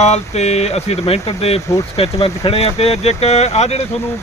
ਹਾਲ ਤੇ ਅਸੀਂ ਐਡਮੈਂਟਰ ਦੇ ਫੋਰਟ ਸਕੈਚਵਨ 'ਚ ਖੜੇ ਆ ਤੇ ਅੱਜ ਇੱਕ ਆ ਜਿਹੜੇ ਤੁਹਾਨੂੰ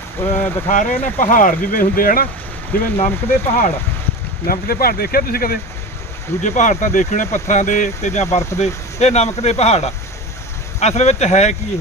ਦਿਖਾ ਰਹੇ ਨੇ ਪਹਾੜ ਜਿਵੇਂ ਹੁੰਦੇ ਆ ਨਾ, ਜਿਵੇਂ ਨਮਕ ਦੇ ਪਹਾੜ। ਨਮਕ ਦੇ ਪਹਾੜ ਦੇਖਿਆ ਤੁਸੀਂ ਕਦੇ? ਦੂਜੇ ਪਹਾੜ ਤਾਂ ਦੇਖੇ ਹੋਣੇ ਪੱਥਰਾਂ ਦੇ ਤੇ ਜਾਂ ਬਰਫ਼ ਦੇ। ਇਹ ਨਮਕ ਦੇ ਪਹਾੜ ਆ। ਅਸਲ ਵਿੱਚ ਹੈ ਕੀ ਇਹ?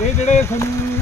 ਇਹ ਜਿਹੜੇ ਤੁਹਾਨੂੰ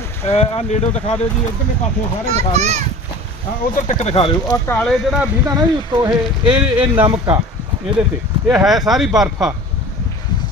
ਆ ਨੇੜੋਂ ਦਿਖਾ ਦਿਓ ਜੀ, ਇੱਧਰਲੇ ਪਾਸੇ ਸਾਰੇ ਦਿਖਾ ਦਿਓ। ਆ ਉਧਰ ਤੱਕ ਦਿਖਾ ਦਿਓ। ਆ ਕਾਲੇ ਜਿਹੜਾ ਵੀਦਾ ਨਾ ਜੀ ਉੱਤੋਂ ਇਹ ਇਹ ਨਮਕ ਆ ਇਹਦੇ ਤੇ। ਇਹ ਹੈ ਸਾਰੀ ਬਰਫ਼ ਆ।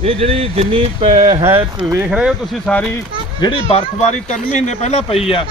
ਇਹ ਜਿਹੜੀ ਜਿੰਨੀ ਪ- ਹੈ ਵੇਖ ਰਹੇ ਹੋ ਤੁਸੀਂ ਸਾਰੀ ਜਿਹੜੀ ਬਰਫ਼ਬਾਰੀ 3 ਮਹੀਨੇ ਪਹਿਲਾਂ ਪਈ ਆ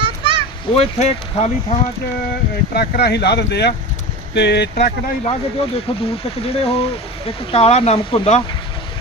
ਉਹ ਇੱਥੇ ਖਾਲੀ ਥਾਵਾਂ 'ਚ ਅ, ਟਰੱਕ ਰਾਹੀਂ ਲਾ ਦਿੰਦੇ ਆ। ਤੇ ਟਰੱਕ ਰਾਹੀਂ ਲਾ ਕੇ ਤੇ ਉਹ ਦੇਖੋ ਦੂਰ ਤੱਕ ਜਿਹੜੇ ਉਹ ਇੱਕ ਕਾਲਾ ਨਮਕ ਹੁੰਦਾ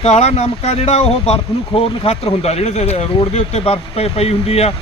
ਕਾਲਾ ਨਮਕ ਆ ਜਿਹੜਾ ਉਹ ਬਰਫ਼ ਨੂੰ ਖੋਰਨ ਖਾਤਰ ਹੁੰਦਾ ਜਿਹੜੇ ਰੋਡ ਦੇ ਉੱਤੇ ਬਰਫ਼ ਪਈ- ਪਈ ਹੁੰਦੀ ਆ।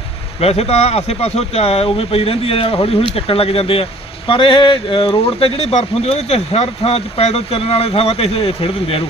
ਵੈਸੇ ਤਾਂ ਆਸੇ-ਪਾਸੇ ਉਹ ਚ- ਉਵੇਂ ਪਈ ਰਹਿੰਦੀ ਆ ਜਾਂ ਹੌਲੀ-ਹੌਲੀ ਚੱਕਣ ਲੱਗ ਜਾਂਦੇ ਆ। ਪਰ ਇਹ ਅ, ਰੋਡ ਤੇ ਜਿਹੜੀ ਬਰਫ਼ ਹੁੰਦੀ ਉਹਦੇ 'ਚ ਹਰ ਥਾਂ 'ਚ ਪੈਦਲ ਚੱਲਣ ਵਾਲੇ ਥਾਵਾਂ ਤੇ ਇਹ ਛਿੜ ਦਿੰਦੇ ਆ ਇਹਨੂੰ।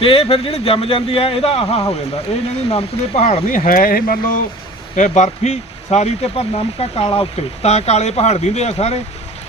ਤੇ ਇਹ ਫਿਰ ਜਿਹੜੀ ਜੰਮ ਜਾਂਦੀ ਆ, ਇਹਦਾ ਆਹਾ ਹੋ ਜਾਂਦਾ। ਇਹ ਇਹਨਾਂ ਨਮਕ ਦੇ ਪਹਾੜ ਨਹੀਂ, ਹੈ ਇਹ ਮੰਨ ਲਓ, ਇਹ ਬਰਫੀ, ਸਾਰੀ ਤੇ ਪਰ ਨਮਕ ਆ ਕਾਲਾ ਉੱਤੇ ਤਾਂ ਕਾਲੇ ਪਹਾੜ ਦਿੰਦੇ ਆ ਸਾਰੇ।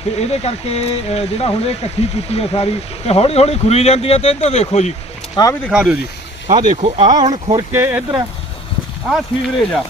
ਤੇ ਇਹਦੇ ਕਰਕੇ ਜਿਹੜਾ ਹੁਣ ਇਹ ਇਕੱਠੀ ਕੀਤੀ ਆ ਸਾਰੀ, ਤੇ ਹੌਲੀ ਹੌਲੀ ਖੁਰੀ ਜਾਂਦੀ ਆ, ਤੇ ਇੱਧਰ ਦੇਖੋ ਜੀ, ਆਹ ਵੀ ਦਿਖਾ ਦਿਓ ਜੀ। ਆਹ ਦੇਖੋ, ਆਹ ਹੁਣ ਖੁਰ ਕੇ ਇੱਧਰ ਆਹ ਸੀਵਰੇਜ ਆ।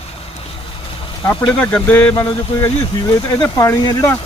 ਆਪਣੇ ਤਾਂ ਗੰਦੇ, ਮੰਨ ਲਓ ਜੇ ਕੋਈ ਜੀ ਸੀਵਰੇਜ, ਤੇ ਇਹਦੇ ਪਾਣੀ ਆ ਜਿਹੜਾ,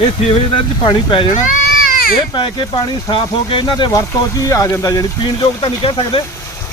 ਇਹ ਸੀਵਰੇਜ ਦਾ ਇਹਦੇ 'ਚ ਪਾਣੀ ਪੈ ਜਾਣਾ। ਇਹ ਪੈ ਕੇ ਪਾਣੀ ਸਾਫ਼ ਹੋ ਕੇ ਇਹਨਾਂ ਦੇ ਵਰਤੋਂ 'ਚ ਹੀ ਆ ਜਾਂਦਾ ਜਿਹੜੀ ਪੀਣ ਯੋਗ ਤਾਂ ਨਹੀਂ ਕਹਿ ਸਕਦੇ।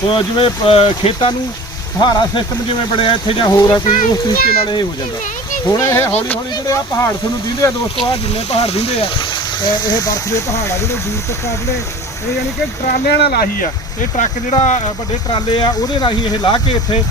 ਉਹ ਜਿਵੇਂ ਅਹ, ਖੇਤਾਂ ਨੂੰ ਸਹਾਰਾ ਸਿਸਟਮ ਜਿਵੇਂ ਬਣਿਆ ਇੱਥੇ ਜਾਂ ਹੋਰ ਆ ਕੋਈ ਉਸ ਤਰੀਕੇ ਨਾਲ ਇਹ ਹੋ ਜਾਂਦਾ। ਹੁਣ ਇਹ ਹੌਲੀ ਹੌਲੀ ਜਿਹੜੇ ਆ ਪਹਾੜ ਤੁਹਾਨੂੰ ਦਿੰਦੇ ਆ ਦੋਸਤੋ ਆ ਜਿੰਨੇ ਪਹਾੜ ਦਿੰਦੇ ਆ ਅਹ, ਇਹ ਬਰਫ਼ ਦੇ ਪਹਾੜ ਆ ਜਿਹੜੇ ਦੂਰ ਤੱਕ ਆ ਜਿਹੜੇ ਇਹ ਯਾਨੀ ਕਿ ਟਰਾਲਿਆਂ ਨਾਲ ਲਾਹੀ ਆ। ਇਹ ਟਰੱਕ ਜਿਹੜਾ ਅਹ, ਵੱਡੇ ਟਰਾਲੇ ਆ ਉਹਦੇ ਰਾਹੀਂ ਇਹ ਲਾਹ ਕੇ ਇੱਥੇ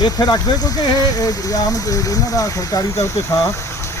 ਇੱਥੇ ਰੱਖਦੇ ਕਿਉਂਕਿ ਇਹ ਇਹ ਆਮ ਇਹਨਾਂ ਦਾ ਸਰਕਾਰੀ ਤੌਰ ਤੇ ਥਾਂ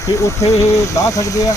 ਤੇ ਉੱਥੇ ਇਹ ਲਾਹ ਸਕਦੇ ਆ।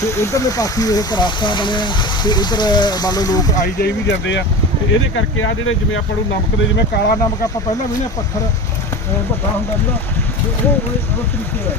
ਤੇ ਇਧਰਲੇ ਪਾਸੇ ਇਹ ਇੱਕ ਰਸਤਾ ਬਣਿਆ ਤੇ ਇਧਰ ਮੰਨ ਲਓ ਲੋਕ ਆਈ ਜਾਈ ਵੀ ਜਾਂਦੇ ਆ। ਤੇ ਇਹਦੇ ਕਰਕੇ ਆ ਜਿਹੜੇ ਜਿਵੇਂ ਆਪਾਂ ਨੂੰ ਨਮਕ ਦੇ ਜਿਵੇਂ ਕਾਲਾ ਨਮਕ ਆਪਾਂ ਪਹਿਲਾਂ ਵੀ ਨੇ ਪੱਥਰ ਅਹ, ਵੱਡਾ ਹੁੰਦਾ ਜਿਹੜਾ ਤੇ ਉਹ ਉਹ- ਤਰੀਕੇ ਦਾ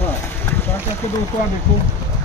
ਹਾਂ ਤਾਂ ਕਰਕੇ ਦੋਸਤੋ ਆ ਦੇਖੋ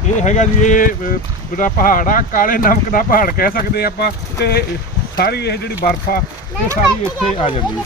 ਇਹ ਹੈਗਾ ਜੀ ਇਹ ਅਹ, ਜਿਹੜਾ ਪਹਾੜ ਆ ਕਾਲੇ ਨਮਕ ਦਾ ਪਹਾੜ ਕਹਿ ਸਕਦੇ ਆਪਾਂ ਤੇ ਸਾਰੀ ਇਹ ਜਿਹੜੀ ਬਰਫ਼ ਆ ਇਹ ਸਾਰੀ ਇੱਥੇ ਆ ਜਾਂਦੀ ਹੈ।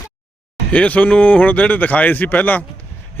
ਇਹ ਤੁਹਾਨੂੰ ਹੁਣ ਜਿਹੜੇ ਦਿਖਾਏ ਸੀ ਪਹਿਲਾਂ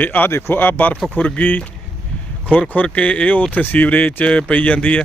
ਇਹ ਆ ਦੇਖੋ ਆ ਬਰਫ਼ ਖੁਰਗੀ ਖੁਰ ਖੁਰ ਕੇ ਇਹ ਉੱਥੇ ਸੀਵਰੇਜ 'ਚ ਪਈ ਜਾਂਦੀ ਹੈ।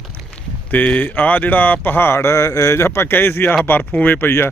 ਤੇ ਆ ਜਿਹੜਾ ਪਹਾੜ ਆਪਾਂ ਕਹੇ ਸੀ ਆਹ ਬਰਫ਼ ਉਵੇਂ ਪਈ ਆ।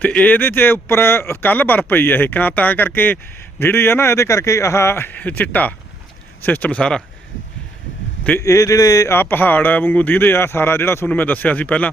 ਤੇ ਇਹਦੇ 'ਚ ਉੱਪਰ ਕੱਲ ਬਰਫ਼ ਪਈ ਹੈ ਇਹ ਕਾਂ ਤਾਂ ਕਰਕੇ ਜਿਹੜੀ ਆ ਨਾ ਇਹਦੇ ਕਰਕੇ ਆਹ ਚਿੱਟਾ ਸਿਸਟਮ ਸਾਰਾ। ਤੇ ਇਹ ਜਿਹੜੇ ਆ ਪਹਾੜ ਵਾਂਗੂ ਦੀਂਦੇ ਆ, ਸਾਰਾ ਜਿਹੜਾ ਤੁਹਾਨੂੰ ਮੈਂ ਦੱਸਿਆ ਸੀ ਪਹਿਲਾਂ,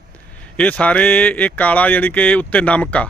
ਇਹ ਸਾਰੇ ਇਹ ਕਾਲਾ ਯਾਨੀ ਕਿ ਉੱਤੇ ਨਮਕ ਆ।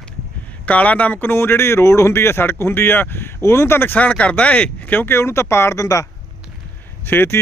ਕਾਲਾ ਨਮਕ ਨੂੰ ਜਿਹੜੀ ਰੋਡ ਹੁੰਦੀ ਆ, ਸੜਕ ਹੁੰਦੀ ਆ, ਉਹਨੂੰ ਤਾਂ ਨੁਕਸਾਨ ਕਰਦਾ ਇਹ, ਕਿਉਂਕਿ ਉਹਨੂੰ ਤਾਂ ਪਾੜ ਦਿੰਦਾ। ਛੇਤੀ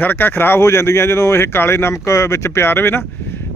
ਸੜਕਾਂ ਖਰਾਬ ਹੋ ਜਾਂਦੀਆਂ ਜਦੋਂ ਇਹ ਕਾਲੇ ਨਮਕ ਵਿੱਚ ਪਿਆ ਰਵੇ ਨਾ,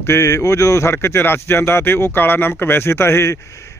ਤੇ ਉਹ ਜਦੋਂ ਸੜਕ 'ਚ ਰਚ ਜਾਂਦਾ ਤੇ ਉਹ ਕਾਲਾ ਨਮਕ ਵੈਸੇ ਤਾਂ ਇਹ,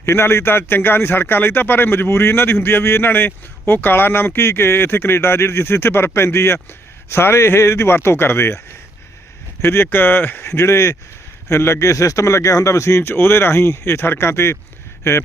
ਇਹਨਾਂ ਲਈ ਤਾਂ ਚੰਗਾ ਨਹੀਂ, ਸੜਕਾਂ ਲਈ ਤਾਂ ਪਰ ਇਹ ਮਜਬੂਰੀ ਇਹਨਾਂ ਦੀ ਹੁੰਦੀ ਆ ਵੀ ਇਹਨਾਂ ਨੇ ਉਹ ਕਾਲਾ ਨਮਕ ਹੀ ਕਿ ਇੱਥੇ ਕੈਨੇਡਾ ਜਿਹੜੀ ਜਿੱਥੇ ਇੱਥੇ ਬਰਫ਼ ਪੈਂਦੀ ਆ, ਸਾਰੇ ਇਹ ਇਹਦੀ ਵਰਤੋਂ ਕਰਦੇ ਆ। ਇਹਦੀ ਇੱਕ, ਜਿਹੜੇ ਲੱਗੇ ਸਿਸਟਮ ਲੱਗਿਆ ਹੁੰਦਾ ਮਸ਼ੀਨ 'ਚ, ਉਹਦੇ ਰਾਹੀਂ ਇਹ ਸੜਕਾਂ ਤੇ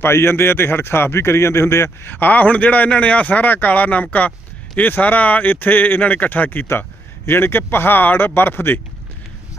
ਪਾਈ ਜਾਂਦੇ ਆ ਤੇ ਸੜਕ ਸਾਫ਼ ਵੀ ਕਰੀ ਜਾਂਦੇ ਹੁੰਦੇ ਆ। ਆ ਹੁਣ ਜਿਹੜਾ ਇਹਨਾਂ ਨੇ ਆ ਸਾਰਾ ਕਾਲਾ ਨਮਕ ਆ ਇਹ ਸਾਰਾ ਇੱਥੇ ਇਹਨਾਂ ਨੇ ਇਕੱਠਾ ਕੀਤਾ, ਯਾਨੀ ਕਿ ਪਹਾੜ ਬਰਫ਼ ਦੇ।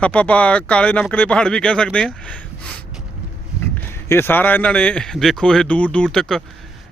ਆਪਾਂ ਪਾ- ਕਾਲੇ ਨਮਕ ਦੇ ਪਹਾੜ ਵੀ ਕਹਿ ਸਕਦੇ ਆ ਇਹ ਸਾਰਾ ਇਹਨਾਂ ਨੇ, ਦੇਖੋ ਇਹ ਦੂਰ ਦੂਰ ਤੱਕ,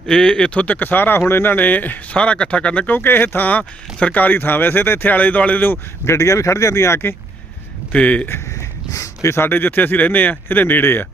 ਇਹ ਇੱਥੋਂ ਤੱਕ ਸਾਰਾ ਹੁਣ ਇਹਨਾਂ ਨੇ ਸਾਰਾ ਇਕੱਠਾ ਕਰਨਾ, ਕਿਉਂਕਿ ਇਹ ਥਾਂ ਸਰਕਾਰੀ ਥਾਂ, ਵੈਸੇ ਤਾਂ ਇੱਥੇ ਆਲੇ ਦੁਆਲੇ ਨੂੰ ਗੱਡੀਆਂ ਵੀ ਖੜ ਜਾਂਦੀਆਂ ਆ ਕੇ। ਤੇ ਇਹ ਸਾਡੇ ਜਿੱਥੇ ਅਸੀਂ ਰਹਿੰਦੇ ਆ ਇਹਦੇ ਨੇੜੇ ਆ।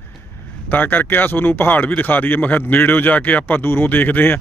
ਤਾਂ ਕਰਕੇ ਆ ਤੁਹਾਨੂੰ ਪਹਾੜ ਵੀ ਦਿਖਾ ਦਈਏ, ਮੈਂ ਕਿਹਾ ਨੇੜਿਓਂ ਜਾ ਕੇ ਆਪਾਂ ਦੂਰੋਂ ਦੇਖਦੇ ਆ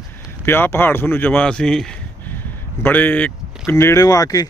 ਤੇ ਆਹ ਪਹਾੜ ਤੁਹਾਨੂੰ ਜਮਾਂ ਅਸੀਂ ਬੜੇ ਨੇੜਿਓਂ ਆ ਕੇ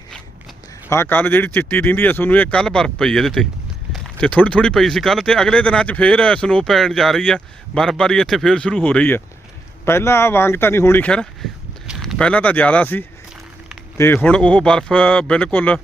ਆਹ ਕੱਲ ਜਿਹੜੀ ਚਿੱਟੀ ਦਿੰਦੀ ਆ, ਤੁਹਾਨੂੰ ਇਹ ਕੱਲ ਬਰਫ਼ ਪਈ ਇਹਦੇ ਤੇ। ਤੇ ਥੋੜੀ ਥੋੜੀ ਪਈ ਸੀ ਕੱਲ ਤੇ ਅਗਲੇ ਦਿਨਾਂ 'ਚ ਫੇਰ ਸਨੋ ਪੈਣ ਜਾ ਰਹੀ ਆ ਬਰਫ਼ਬਾਰੀ ਇੱਥੇ ਫੇਰ ਸ਼ੁਰੂ ਹੋ ਰਹੀ ਆ। ਪਹਿਲਾਂ ਵਾਂਗ ਤਾਂ ਨਹੀਂ ਹੋਣੀ ਖੈਰ, ਪਹਿਲਾਂ ਤਾਂ ਜ਼ਿਆਦਾ ਸੀ। ਤੇ ਹੁਣ ਉਹ ਬਰਫ਼ ਬਿਲਕੁਲ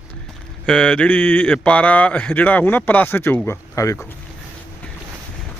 ਜਿਹੜੀ ਪਾਰਾ, ਜਿਹੜਾ ਹੁਣ ਨਾ ਪਲੱਸ ਚ ਹੋਊਗਾ ਆ ਵੇਖੋ।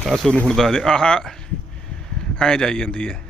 ਆ ਤੁਹਾਨੂੰ ਹੁਣ ਦੱਸ ਦੇ ਆਹ ਐ ਜਾਈ ਜਾਂਦੀ ਹੈ।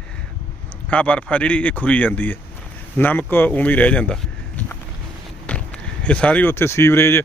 ਆਹ ਬਰਫ਼ ਆ ਜਿਹੜੀ, ਇਹ ਖੁਰੀ ਜਾਂਦੀ ਹੈ। ਨਮਕ ਉਵੇਂ ਹੀ ਰਹਿ ਜਾਂਦਾ। ਇਹ ਸਾਰੀ ਉੱਥੇ ਸੀਵਰੇਜ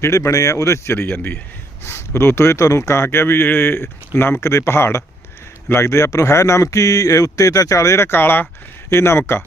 ਜਿਹੜੇ ਬਣੇ ਆ, ਉਹਦੇ 'ਚ ਚਲੀ ਜਾਂਦੀ ਹੈ। ਉਦੋਂ ਤੋਂ ਇਹ ਤੁਹਾਨੂੰ ਕਹਾ ਕਿਹਾ ਵੀ ਜਿਹੜੇ ਨਮਕ ਦੇ ਪਹਾੜ ਲੱਗਦੇ ਆਪਾਂ ਨੂੰ ਹੈ ਨਮਕੀ ਉੱਤੇ ਤਾਂ ਚੱਲ ਜਿਹੜਾ ਕਾਲਾ, ਇਹ ਨਮਕ ਆ।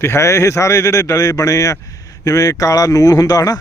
ਤੇ ਹੈ ਇਹ ਸਾਰੇ ਜਿਹੜੇ ਡਲੇ ਬਣੇ ਆ, ਜਿਵੇਂ ਕਾਲਾ ਨੂਣ ਹੁੰਦਾ ਹਨਾ,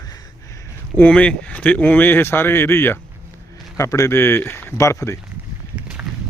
ਉਵੇਂ ਤੇ ਉਵੇਂ ਇਹ ਸਾਰੇ ਇਹਦੇ ਆ, ਆਪਣੇ ਦੇ ਬਰਫ਼ ਦੇ।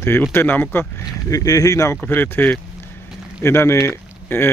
ਤੇ ਉੱਤੇ ਨਮਕ ਇਹੀ ਨਮਕ ਫਿਰ ਇੱਥੇ ਇਹਨਾਂ ਨੇ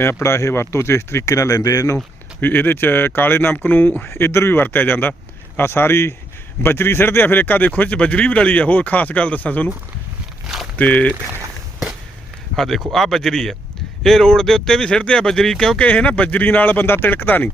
ਆਪਣਾ ਇਹ ਵਰਤੋਂ ਚ ਇਸ ਤਰੀਕੇ ਨਾਲ ਲੈਂਦੇ ਇਹਨੂੰ। ਵੀ ਇਹਦੇ ਚ ਕਾਲੇ ਨਮਕ ਨੂੰ ਇੱਧਰ ਵੀ ਵਰਤਿਆ ਜਾਂਦਾ। ਆ ਸਾਰੀ ਬਜਰੀ ਸਿੱਟਦੇ ਆ ਫਿਰ ਇੱਕ ਆ ਦੇਖੋ ਇਹ ਬਜਰੀ ਵੀ ਰਲੀ ਆ। ਹੋਰ ਖਾਸ ਗੱਲ ਦੱਸਾਂ ਤੁਹਾਨੂੰ। ਤੇ ਆ ਦੇਖੋ ਆ ਬਜਰੀ ਹੈ ਇਹ ਰੋਡ ਦੇ ਉੱਤੇ ਵੀ ਸਿੱਟਦੇ ਆ ਬਜਰੀ ਕਿਉਂਕਿ ਇਹ ਨਾ ਬਜਰੀ ਨਾਲ ਬੰਦਾ ਤਿਲਕਦਾ ਨਹੀਂ।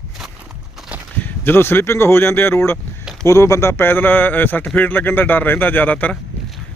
ਜਦੋਂ ਸਲਿੱਪਿੰਗ ਹੋ ਜਾਂਦੇ ਆ ਰੋਡ ਉਦੋਂ ਬੰਦਾ ਪੈਦਲ ਅ, ਫੇਟ ਲੱਗਣ ਦਾ ਡਰ ਰਹਿੰਦਾ ਜ਼ਿਆਦਾਤਰ।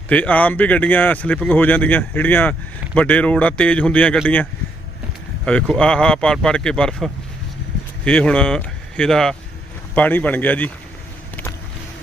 ਤੇ ਆਮ ਵੀ ਗੱਡੀਆਂ ਸਲਿੱਪਿੰਗ ਹੋ ਜਾਂਦੀਆਂ ਜਿਹੜੀਆਂ ਵੱਡੇ ਰੋਡ ਆ ਤੇਜ਼ ਹੁੰਦੀਆਂ ਗੱਡੀਆਂ। ਆ ਵੇਖੋ ਆਹ ਪੜ ਪਾੜ ਕੇ ਬਰਫ਼। ਇਹ ਹੁਣ ਇਹਦਾ ਪਾਣੀ ਬਣ ਗਿਆ ਜੀ।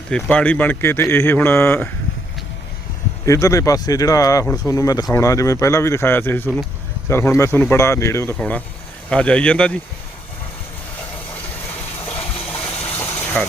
ਤੇ ਪਾਣੀ ਬਣ ਕੇ ਤੇ ਇਹ ਹੁਣ ਇਧਰਲੇ ਪਾਸੇ ਜਿਹੜਾ ਹੁਣ ਤੁਹਾਨੂੰ ਮੈਂ ਦਿਖਾਉਣਾ, ਜਿਵੇਂ ਪਹਿਲਾਂ ਵੀ ਦਿਖਾਇਆ ਸੀ ਤੁਹਾਨੂੰ। ਚਲ ਹੁਣ ਮੈਂ ਤੁਹਾਨੂੰ ਬੜਾ ਨੇੜਿਓਂ ਦਿਖਾਉਣਾ। ਆ ਜਾਈ ਜਾਂਦਾ ਜੀ। ਆ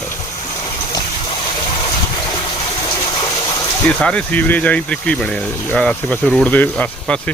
ਇਹ ਸਾਰੇ ਸੀਵਰੇਜ ਆਈ ਤਰੀਕੇ ਹੀ ਬਣੇ ਆ ਆਸੇ ਪਾਸੇ ਰੋਡ ਦੇ ਆਸੇ ਪਾਸੇ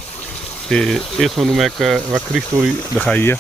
ਤੇ ਇਹ ਤੁਹਾਨੂੰ ਮੈਂ ਇੱਕ ਵੱਖਰੀ ਸਟੋਰੀ ਦਿਖਾਈ ਆ।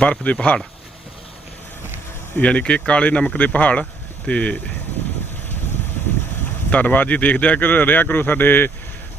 ਬਰਫ਼ ਦੇ ਪਹਾੜ। ਯਾਨੀ ਕਿ ਕਾਲੇ ਨਮਕ ਦੇ ਪਹਾੜ ਤੇ ਧੰਨਵਾਦ ਜੀ ਦੇਖਦੇ ਆ ਕਰ ਰਿਹਾ ਕਰੋ ਸਾਡੇ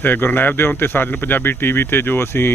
ਅ, ਦੇ ਹੁਣ ਤੇ ਸਾਜਨ ਪੰਜਾਬੀ ਟੀਵੀ ਤੇ ਜੋ ਅਸੀਂ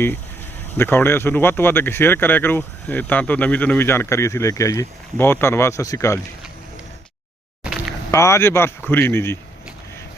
ਦਿਖਾਉਣੇ ਆ ਤੁਹਾਨੂੰ ਵੱਧ ਤੋਂ ਵੱਧ ਸ਼ੇਅਰ ਕਰਿਆ ਕਰੋ ਤਾਂ ਤੋਂ ਨਵੀਂ ਤੋਂ ਨਵੀਂ ਜਾਣਕਾਰੀ ਅਸੀਂ ਲੈ ਕੇ ਆਈਏ। ਬਹੁਤ ਧੰਨਵਾਦ ਸਤਿ ਸ਼੍ਰੀ ਅਕਾਲ ਜੀ। ਆ ਜੇ ਬਰਫ਼ ਖੁਰੀ ਨਹੀਂ ਜੀ।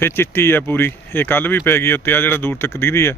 ਇਹ ਚਿੱਟੀ ਹੈ ਪੂਰੀ। ਇਹ ਕੱਲ ਵੀ ਪੈ ਗਈ ਉੱਤੇ ਆ ਜਿਹੜਾ ਦੂਰ ਤੱਕ ਦਿਖਦੀ ਹੈ,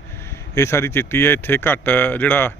ਇਹ ਸਾਰੀ ਚਿੱਟੀ ਹੈ। ਇੱਥੇ ਘੱਟ ਜਿਹੜਾ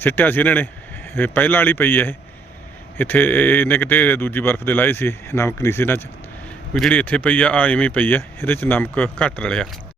ਸਿੱਟਿਆ ਸੀ ਇਹਨਾਂ ਨੇ ਪਹਿਲਾਂ ਵਾਲੀ ਪਈ ਹੈ ਇਹ। ਇੱਥੇ ਇਹ ਇਹਨੇ ਕਿਤੇ ਦੂਜੀ ਬਰਫ਼ ਦੇ ਲਾਏ ਸੀ, ਨਮਕ ਨਹੀਂ ਸੀ ਇਹਨਾਂ 'ਚ। ਵੀ ਜਿਹੜੀ ਇੱਥੇ ਪਈ ਆ ਆ ਐਵੇਂ ਹੀ ਪਈ ਆ ਇਹਦੇ 'ਚ ਨਮਕ ਘੱਟ ਰਲਿਆ।